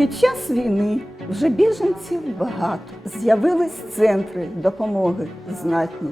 Під час війни вже біженців багато. З'явились центри допомоги знатні.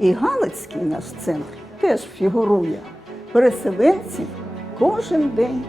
І Галицький наш центр теж фігурує. Переселенців кожен день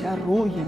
чарує.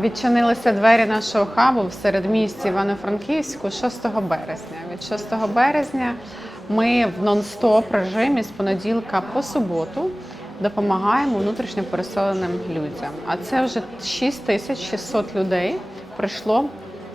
Відчинилися двері нашого хабу в середмісті Івано-Франківську 6 березня. Від 6 березня ми в нон-стоп режимі з понеділка по суботу допомагаємо внутрішньо переселеним людям. А це вже 6600 людей прийшло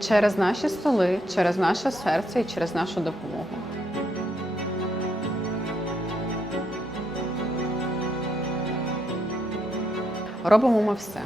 через наші столи, через наше серце і через нашу допомогу. Робимо ми все.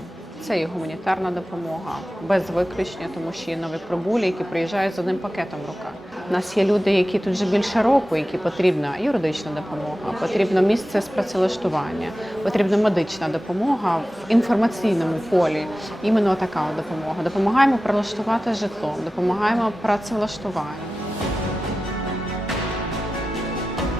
Це і гуманітарна допомога без виключення, тому що є нові прибулі, які приїжджають з одним пакетом в руках. У нас є люди, які тут вже більше року, які потрібна юридична допомога, потрібно місце з працевлаштування, потрібна медична допомога в інформаційному полі. Іменно така допомога. Допомагаємо прилаштувати житло, допомагаємо працевлаштуванню.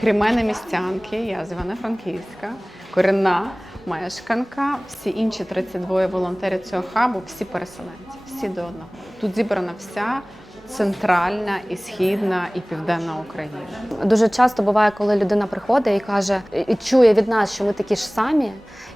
Крім мене містянки, я з Івано-Франківська, корінна мешканка. Всі інші 32 волонтерів цього хабу, всі переселенці, всі до одного. Тут зібрана вся центральна і східна і південна Україна. Дуже часто буває, коли людина приходить і каже, і чує від нас, що ми такі ж самі,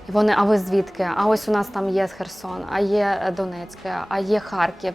і вони, а ви звідки? А ось у нас там є Херсон, а є Донецьке, а є Харків.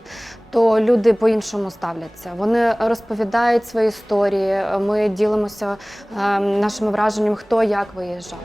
То люди по-іншому ставляться. Вони розповідають свої історії. Ми ділимося е, нашими враженнями, хто як виїжджав.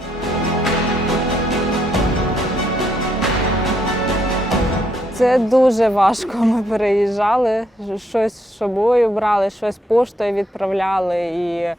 Це дуже важко. Ми переїжджали, щось з собою брали, щось поштою відправляли. І е,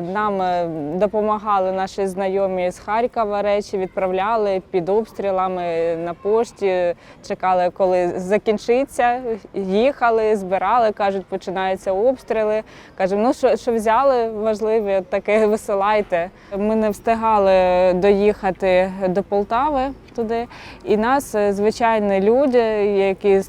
нам е, допомагали наші знайомі з Харкова речі, відправляли під обстрілами на пошті. Чекали, коли закінчиться. Їхали, збирали, кажуть, починаються обстріли. Кажемо, ну що, що взяли важливі, таке висилайте. Ми не встигали доїхати до Полтави туди. І нас е, звичайні люди, які з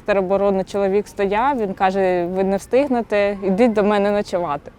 тероборони чоловік стояв, він каже: ви не встигнете, йдіть до мене ночувати.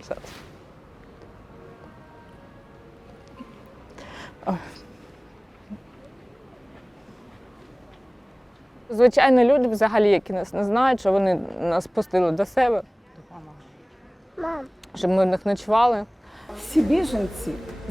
Все. Звичайно, люди взагалі, які нас не знають, що вони нас пустили до себе. Щоб ми в них ночували. Всі біженці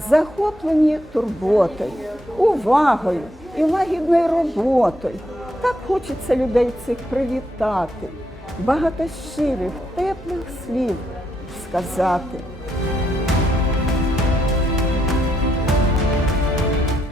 захоплені турботою, увагою і лагідною роботою. Так хочеться людей цих привітати, багато щирих, теплих слів сказати.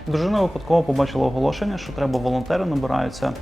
Дружина випадково побачила оголошення, що треба волонтери, набираються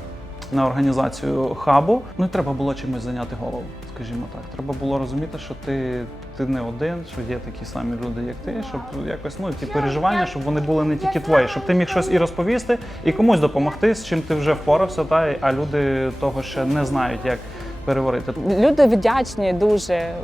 на організацію хабу. Ну і треба було чимось зайняти голову, скажімо так. Треба було розуміти, що ти, ти не один, що є такі самі люди, як ти, щоб якось ну ті переживання, щоб вони були не тільки твої, щоб ти міг щось і розповісти, і комусь допомогти, з чим ти вже впорався, та а люди того ще не знають, як переварити. Люди вдячні дуже.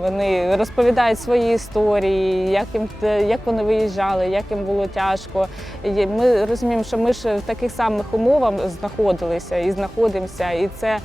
Вони, розповідають свої історії, як їм як вони виїжджали, як їм було тяжко. Ми розуміємо, що ми ж в таких самих умовах знаходилися і знаходимося. І це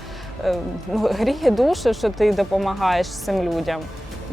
е, ну, гріє душу, що ти допомагаєш цим людям.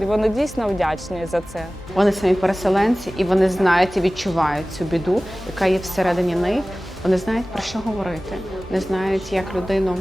І вони дійсно вдячні за це. Вони самі переселенці, і вони знають і відчувають цю біду, яка є всередині них. Вони знають про що говорити, вони знають, як людину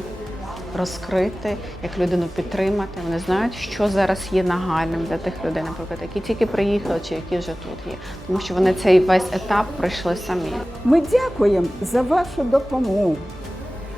розкрити, як людину підтримати. Вони знають, що зараз є нагальним для тих людей, наприклад, які тільки приїхали чи які вже тут є, тому що вони цей весь етап пройшли самі. Ми дякуємо за вашу допомогу,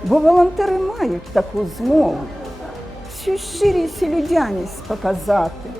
бо волонтери мають таку змогу. Всю щирість і людяність показати.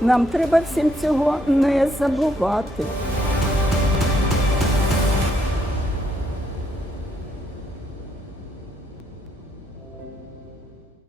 Нам треба всім цього не забувати.